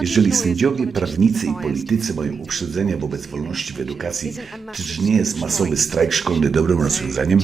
Jeżeli sędziowie, prawnicy i politycy mają uprzedzenia wobec wolności w edukacji, czyż nie jest masowy strajk szkolny dobrym rozwiązaniem?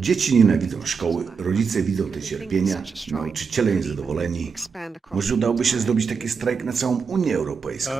Dzieci nienawidzą szkoły, rodzice widzą te cierpienia, nauczyciele niezadowoleni. Może udałoby się zrobić taki strajk na całą Unię Europejską?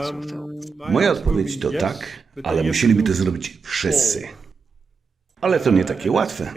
Moja odpowiedź to tak, ale musieliby to zrobić wszyscy. Ale to nie takie łatwe.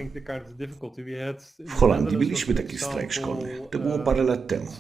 W Holandii mieliśmy taki strajk szkolny. To było parę lat temu.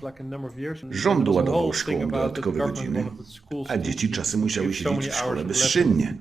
Rząd doładował szkołom dodatkowe godziny, a dzieci czasem musiały siedzieć w szkole bezczynnie.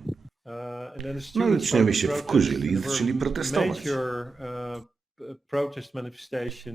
No i uczniowie się wkurzyli i zaczęli protestować.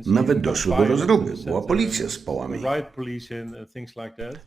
Nawet doszło do rozruby, była policja z pałami.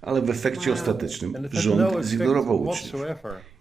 Ale w efekcie ostatecznym rząd zignorował uczniów.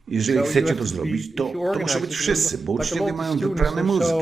Jeżeli chcecie to zrobić, to, to muszą być wszyscy, bo uczniowie mają wyprane mózgi.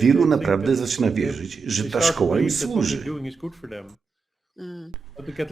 Wielu naprawdę zaczyna wierzyć, że ta szkoła im służy.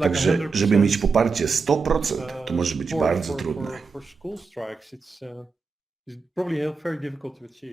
Także, żeby mieć poparcie 100%, to może być bardzo trudne.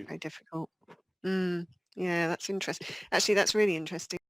Very difficult. Mm, yeah, that's interesting. Actually, that's really interesting.